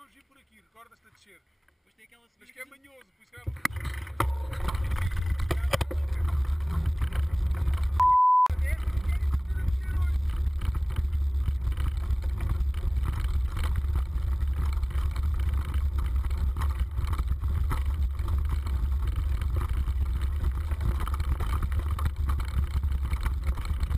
costumamos vir por aqui, recordas-te a descer. Depois tem aquela Mas subida. que é manhoso, por isso que é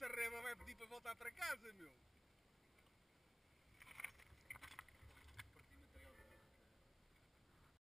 Essa reba vai pedir para voltar para casa, meu!